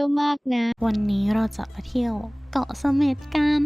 ที่ยวมากนะ วันนี้เราจะไปเที่ยวเกาะเสม็ดกัน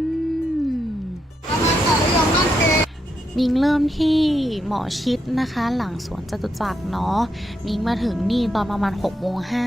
มิงเริ่มที่หมอชิดนะคะ หลังสวนจตุจักรเนาะมิงมาถึงนี่ตอนประมาณ6โมงห้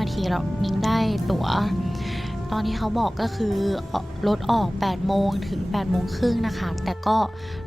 นาทีแล้วมิงได้ตั๋ว ตอนที่เขาบอกก็คือรถออก 8 โมงถึง 8 โมงครึ่งนะคะ แต่ก็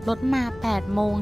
รถมา 8 โมง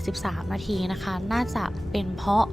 43 นาทีนะคะ น่าจะเป็นเพราะ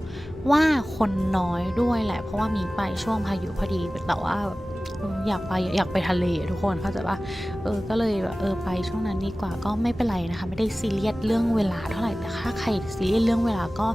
ว่าคนน้อยด้วยแหละ เพราะว่ามีไปช่วงพายุพอดี แต่ว่า อยากไปอยากไปทะเลทุกคนเข้าใจปะเออก็เลยแบบเออไปช่วงนั้นดีกว่าก็ไม่เป็นไรนะคะ ไม่ได้ซีเรียสเรื่องเวลาเท่าไหร่แต่ถ้าใครซีเรียสเรื่องเวลาก็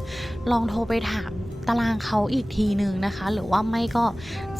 ลองโทรไปถามตารางเขาอีกทีนึงนะคะ หรือว่าไม่ก็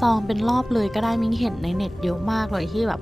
จองเป็นรอบเลยก็ได้มิ้งเห็นในเน็ตเยอะมากเลยที่แบบ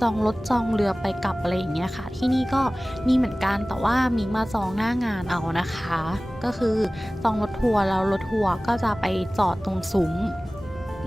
จองรถจองเรือไปกลับอะไรอย่างเงี้ยค่ะ ที่นี่ก็มีเหมือนกันแต่ว่ามิ้งมาจองหน้างานเอานะคะ ก็คือจองรถทัวร์แล้วรถทัวร์ก็จะไปจอดตรงซุ้ม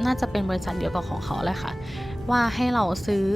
น่าจะเป็นบริษัทเดียวกับของเขาเลยค่ะ ว่าให้เราซื้อ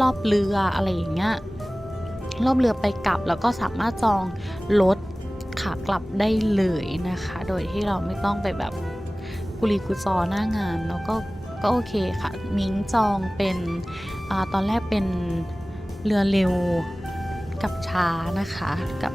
รอบเรืออะไรอย่างเงี้ยรอบเรือไปกลับแล้วก็สามารถจองรถขากลับได้เลยนะคะ โดยที่เราไม่ต้องไปแบบกุลีกุจอหน้างานแล้วก็ก็โอเคค่ะ มิงจองเป็นอตอนแรกเป็นเรือเร็วกับช้านะคะ กับ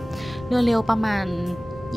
เรือเร็วประมาณ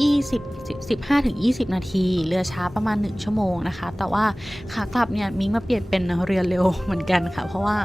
20 15ถึง20 นาที เรือช้าประมาณ 1 ชั่วโมงนะคะ แต่ว่าขากลับเนี่ยมิงมาเปลี่ยนเป็นเรือเร็วเหมือนกันค่ะ เพราะว่า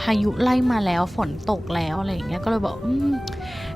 พายุไล่มาแล้วฝนตกแล้วอะไรอย่างเงี้ยก็เลยบอกอ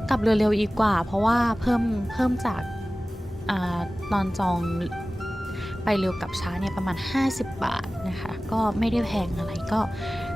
กลับเรือเร็วอีกกว่า เพราะว่าเพิ่มเพิ่มจากอตอนจองไปเร็วกับช้าเนี่ยประมาณ 50 บาทนะคะ ก็ไม่ได้แพงอะไรก็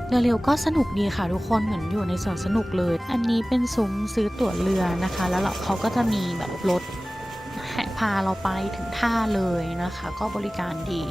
เรือเร็วก็สนุกดีค่ะทุกคนเหมือนอยู่ในสวนสนุกเลย อันนี้เป็นซุ้มซื้อตั๋วเรือนะคะ แล้วเราเขาก็จะมีแบบรถาเราไปถึงท่าเลยนะคะ ก็บริการดี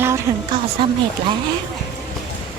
เราถึงเกาะเสม็ดแล้ว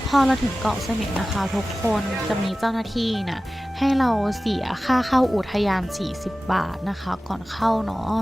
พอเราถึงเกาะเสม็ดนะคะ ทุกคนจะมีเจ้าหน้าที่นะให้เราเสียค่าเข้าอุทยาน 40 บาทนะคะ ก่อนเข้าเนาะ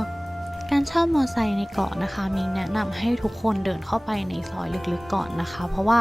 การเช่ามอไซค์ในเกาะนะคะมิงแนะนำให้ทุกคนเดินเข้าไปในซอยลึกๆก่อนนะคะ เพราะว่า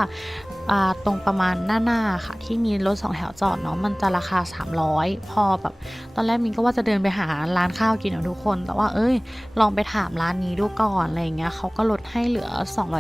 ตรงประมาณหน้าๆค่ะ ที่มีรถสองแถวจอดเนาะมันจะราคา 300 พอแบบตอนแรกมิงก็ว่าจะเดินไปหาร้านข้าวกินอะทุกคน แต่ว่าเอ้ย ลองไปถามร้านนี้ดูก่อนอะไรอย่างเงี้ยเขาก็ลดให้เหลือ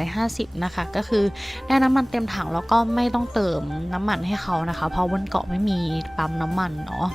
250 นะคะ ก็คือได้น้ำมันเต็มถังแล้วก็ไม่ต้องเติมน้ำมันให้เขานะคะ เพราะบนเกาะไม่มีปั๊มน้ำมันเนาะ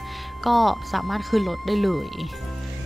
ก็สามารถคืนรถได้เลย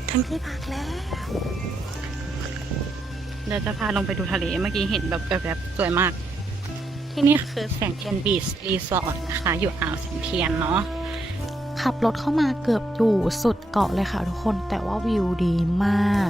ถึงที่พักแล้ว เดี๋ยวจะพาลงไปดูทะเล เมื่อกี้เห็นแบบแบบๆสวยมาก ที่นี่คือแสงเทียนบีชรีสอร์ทนะคะ อยู่อ่าวแสงเทียนเนาะ ขับรถเข้ามาเกือบอยู่สุดเกาะเลยค่ะทุกคนแต่ว่าวิวดีมาก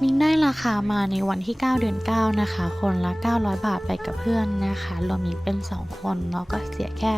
มิ้งได้ราคามาในวันที่ 9 เดือน 9 นะคะ คนละ 900 บาทไปกับเพื่อนนะคะรวมมิ้งเป็น 2 คนเนาะก็เสียแค่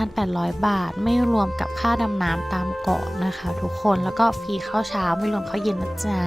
1,800 บาท ไม่รวมกับค่าดำน้ำตามเกาะนะคะ ทุกคนแล้วก็ฟรีข้าวเช้าไม่รวมข้าวเย็นนะจ๊ะ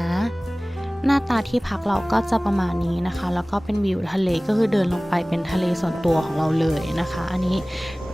หน้าตาที่พักเราก็จะประมาณนี้นะคะ แล้วก็เป็นวิวทะเลก็คือเดินลงไปเป็นทะเลส่วนตัวของเราเลยนะคะ อันนี้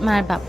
มาแบบ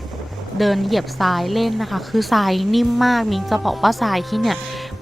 เดินเหยียบทรายเล่นนะคะ คือทรายนิ่มมากมิงจะบอกว่าทรายที่เนี่ย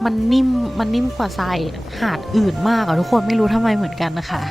มันนิ่มมันนิ่มกว่าทรายหาดอื่นมากอะทุกคนไม่รู้ทำไมเหมือนกันนะคะ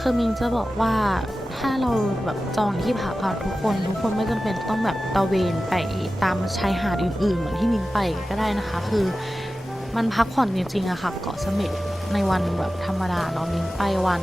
คือมิงจะบอกว่าถ้าเราแบบจองที่พักอะทุกคนทุกคนไม่จำเป็นต้องแบบตะเวนไปตามชายหาดอื่นๆ เหมือนที่มิงไปก็ได้นะคะ คือมันพักผ่อนจริงๆอะค่ะ เกาะเสม็ดในวันแบบธรรมดาเนาะมิงไปวัน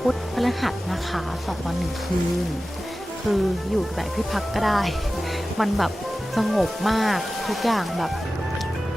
พุธพฤหัสนะคะสองวันหนึ่งคืน คืออยู่แบบที่พักก็ได้ มันแบบสงบมากทุกอย่างแบบ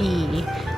ดี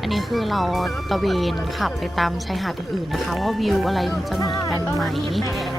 อันนี้คือเราตะเวนขับไปตามชายหาดอื่นๆนะคะ ว่าวิวอะไรมันจะเหมือนกันไหม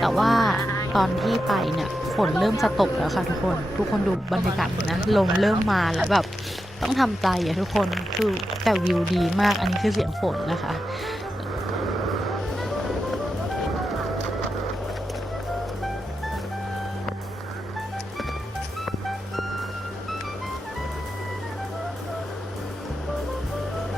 แต่ว่าตอนที่ไปเนี่ยฝนเริ่มจะตกแล้วค่ะทุกคน ทุกคนดูบรรยากาศนะลมเริ่มมาแล้วแบบต้องทำใจอะทุกคนคือแต่วิวดีมากอันนี้คือเสียงฝนนะคะ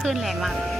คลื่นแรงมาก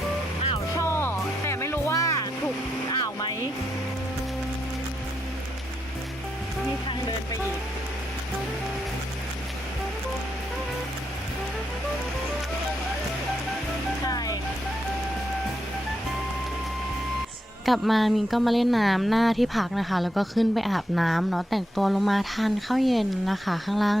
กลับมามิงก็มาเล่นน้ำหน้าที่พักนะคะ แล้วก็ขึ้นไปอาบน้ำเนาะแต่งตัวลงมาทานข้าวเย็นนะคะ ข้างล่าง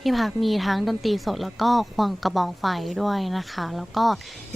ที่พักมีทั้งดนตรีสดแล้วก็ควงกระบองไฟด้วยนะคะ แล้วก็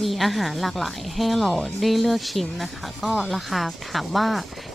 มีอาหารหลากหลายให้เราได้เลือกชิมนะคะ ก็ราคาถามว่า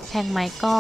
แพงไหมก็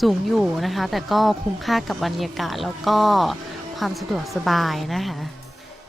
สูงอยู่นะคะ แต่ก็คุ้มค่ากับบรรยากาศแล้วก็ความสะดวกสบายนะคะ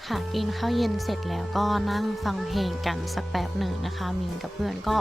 ค่ะกินข้าวเย็นเสร็จแล้วก็นั่งฟังเพลงกันสักแป๊บหนึ่งนะคะมิงกับเพื่อนก็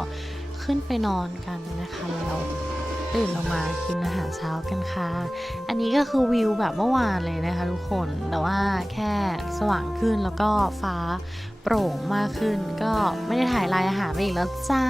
ขึ้นไปนอนกันนะคะแล้วตื่นลงมากินอาหารเช้ากันค่ะ อันนี้ก็คือวิวแบบเมื่อวานเลยนะคะทุกคน แต่ว่าแค่สว่างขึ้นแล้วก็ฟ้าโปร่งมากขึ้น ก็ไม่ได้ถ่ายรายอาหารไปอีกแล้วจ้า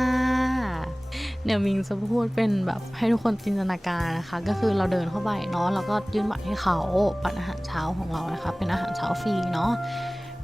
เดี๋ยวมิงจะพูดเป็นแบบให้ทุกคนจินตนาการนะคะ ก็คือเราเดินเข้าไปเนาะแล้วก็ยื่นบัตรให้เขาบัตรอาหารเช้าของเรานะคะ เป็นอาหารเช้าฟรีเนาะ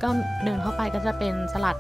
ก็เดินเข้าไปก็จะเป็นสลัด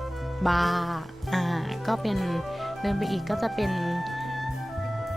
บาร์ อ่า ก็เป็น เดินไปอีกก็จะเป็น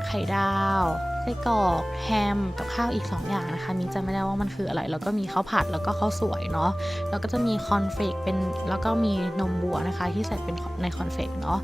ไข่ดาวไส้กรอกแฮมกับข้าวอีก 2 อย่างนะคะมิงจำไม่ได้ว่ามันคืออะไร แล้วก็มีข้าวผัดแล้วก็ข้าวสวยเนาะแล้วก็จะมีคอนเฟกเป็นแล้วก็มีนมบัวนะคะ ที่ใส่เป็นในคอนเฟกเนาะ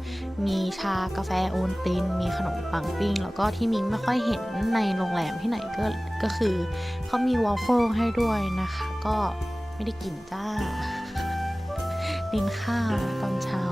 มีชากาแฟโอนติน มีขนมปังปิ้ง แล้วก็ที่มิ้งไม่ค่อยเห็นในโรงแรมที่ไหนก็ก็คือเขามีวอฟเฟิลให้ด้วยนะคะ ก็ไม่ได้กินจ้าเน้นข้าวตอนเช้า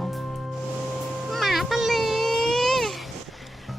หมาทะเล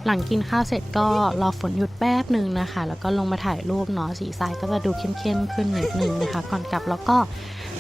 หลังกินข้าวเสร็จก็รอฝนหยุดแป๊บหนึ่งนะคะ แล้วก็ลงมาถ่ายรูปเนาะสีทรายก็จะดูเข้มๆขึ้นนิดนึงนะคะ ก่อนกลับแล้วก็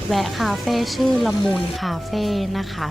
แวะคาเฟ่ชื่อละมุนคาเฟ่นะคะ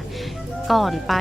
ก่อนไป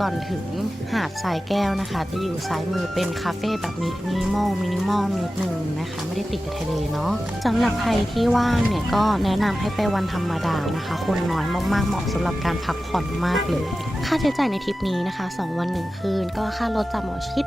ก่อนถึงหาดทรายแก้วนะคะ จะอยู่ซ้ายมือเป็นคาเฟ่แบบมินิมอลมินิมอลนิดนึงนะคะ ไม่ได้ติดกับทะเลเนาะสำหรับใครที่ว่างเนี่ยก็แนะนำให้ไปวันธรรมดานะคะ คนน้อยมากๆเหมาะสำหรับการพักผ่อนมากเลย ค่าใช้จ่ายในทริปนี้นะคะ 2 วัน 1 คืน ก็ค่ารถจากหมอชิด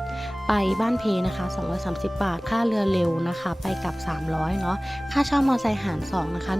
ไปบ้านเพนะคะ230 บาท ค่าเรือเร็วนะคะ ไปกลับ 300เนาะค่าเช่ามอไซค์หาร2นะคะ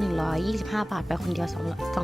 125 บาทไปคนเดียว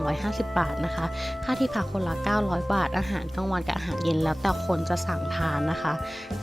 250 บาทนะคะ ค่าที่พักคนละ 900 บาท อาหารกลางวันกับอาหารเย็นแล้วแต่คนจะสั่งทานนะคะ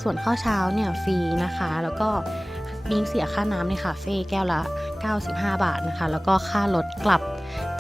ส่วนข้าวเช้าเนี่ยฟรีนะคะ แล้วก็บิงเสียค่าน้ำในคาเฟ่แก้วละ 95 บาทนะคะ แล้วก็ค่ารถกลับ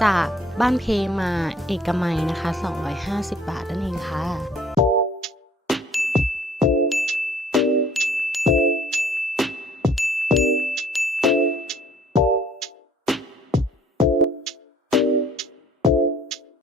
จากบ้านเพมาเอกมัยนะคะ 250 บาทนั่นเองค่ะ